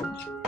Bye.